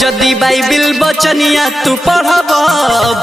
जदि बाइबिल बचनिया तू पढ़ब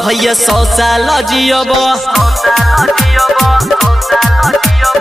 भैया सौ साल जियब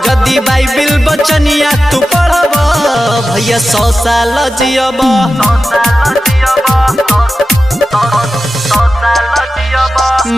जदि बाइबिल बचनिया तू भैया सौ साल जियब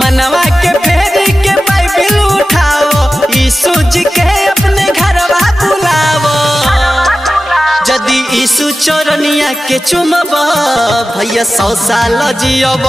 मनवा के फेरी के बाइबिल उठाओ यीशु जी के अपने घरवा बुलाओ। जदि यीशु चरनिया के चुमब, भैया सौ साल जियब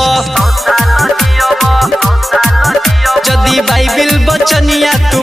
जदि बाइबिल बचनिया तू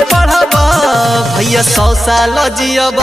भैया सौ साल जियब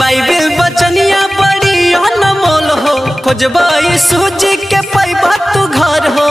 बाइबिल बचनिया बड़ी हो, खोजब यीशु जी के पैबा तू घर हो।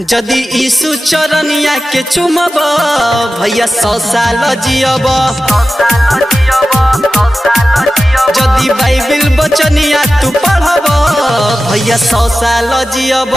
जदि यीशु चरनिया के चुमब, भैया सौ साल जियब जदि बाइबिल बचनिया तू पढ़ब, भैया सौ साल जियब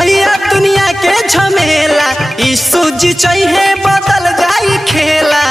भैया दुनिया के झमेला यीशु जी चाहिए बदल जाई खेला।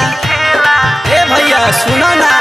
ए भैया सुनो ना,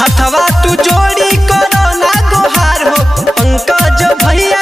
हथवा तू जोड़ी करो ना गोहार हो, पंकज भैया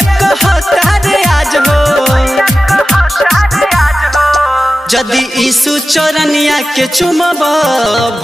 जदि यीशु चरनिया के चुमब,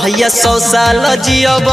भैया सौ साल जियब।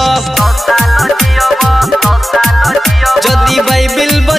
जदि बाइबिल पढ़ब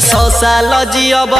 सौ साल जियब